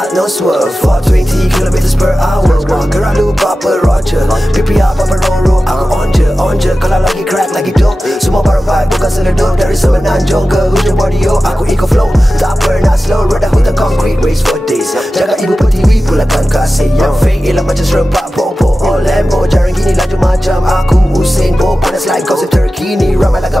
got no swerve. 420 kilometers per hour. Wah gerak lu Papa Roger PPR Papa Roro Aku on je, on je Kalau lagi crack, lagi dope. Semua para vibe bukan seledup Dari semenanjung ke hujung Borneo Aku eco flow. Tak pernah slow. Roda hutan concrete Race for days. Jaga ibu pertiwi Pulakan kasih Yang fake Elak macam serempak Popo Oh Lambo Jarang gini laju macam Aku. Usain Bolt Panas like kau Turkey. Ramai lagak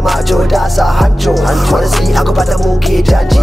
majo Dasar hancur Honestly Aku patah mungkin janji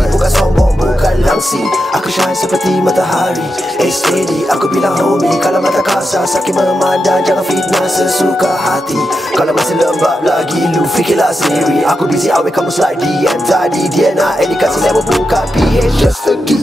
Langsi Aku shine seperti matahari. Eh steady. Aku bilang homie Kalau mata kasar Sakit memandang Jangan fitnah sesuka hati. Kalau masih lembab lagi Lu fikirlah sendiri. Aku busy awet kamu slide DM Tadi dia nak edukasi level buka PH Just a D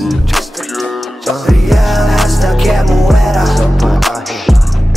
Real hasta que muera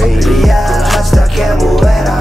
Real hasta que muera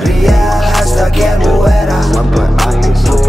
Real hasta que muera Real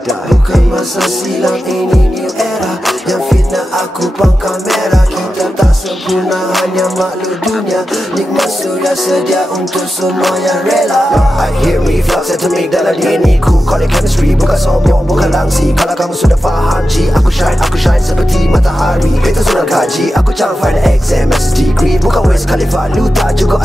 Bukan masa silam ini new era. Yang fitnah aku pang kamera. Kita tak sempurna makhluk dunia. Nikmat sudah sedia untuk semua yang rela. I hear reflux atomic dalam DNA ku. Call it chemistry bukan sombong bukan langsi. Kalau kamu sudah faham G Aku shine aku shine seperti matahari. Itu sunang kaji Aku jangan find the exam as a degree. Bukan West Khalifa Lu tak cukup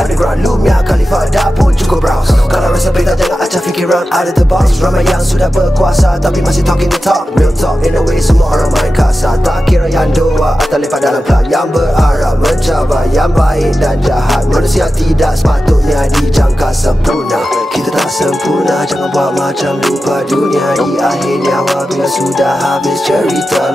underground. Lu Mia Khalifa Dah pun cukup browse. Kalau rasa berita jangan acah fikiran of the box Ramai yang sudah berkuasa Tapi masih talking the talk. Real talk in a way semua orang main kasar. Tak kira yang dua atau lepas dalam plan Yang berarah mencabar Yang baik dan jahat. Manusia tidak sepatutnya dijangka sempurna. Kita tak sempurna Jangan buat macam lupa dunia. Di akhir nyawa bila sudah habis cerita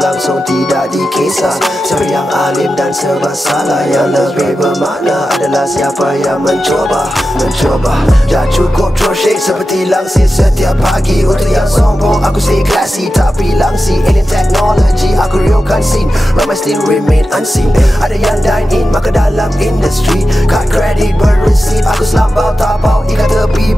Langsung tidak dikisah. Siapa yang alim dan serba salah Yang lebih bermakna adalah siapa yang mencoba. Mencoba Dah cukup shade seperti langsir setiap pagi. Untuk yang sombong aku stay classy. Tapi langsi alien technology Aku realkan scene. Ramai still remain unseen. Ada yang dine in maka dalam industry. Cut credit berreceipt Aku selampau tapau ikat tepi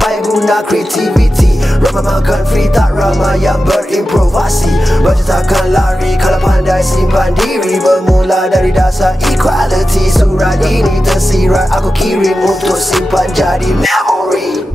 Bayar guna creativity. Ramai makan free tak ramai yang berimprovisasi Baca takkan lari kalau pandai simpan diri. Bermula dari dasar equality. Surat ini tersirat aku kirim untuk simpan jadi memory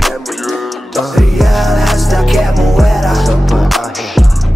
Real hasta que muera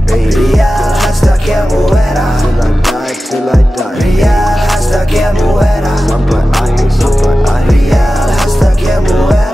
Real hasta que muera Real hasta que muera Real hasta que muera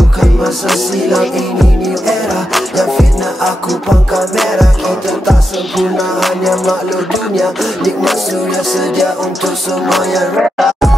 Bukan masa silam ini new era Yang fitnah aku pang kamera Kita tak sempurna hanya makhluk dunia Nikmat sudah sedia untuk semua yang rela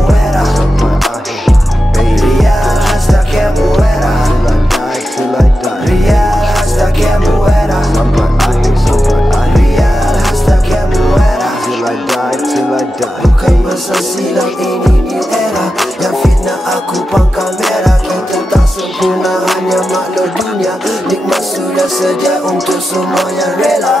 Sedia untuk semua yang rela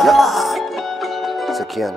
Sekian.